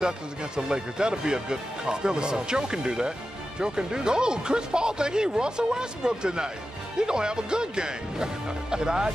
Celtics against the Lakers. That'll be a good comp. Still a Joe can do that. Joe can do that. Oh, Chris Paul think he Russell Westbrook tonight. He gonna have a good game. And I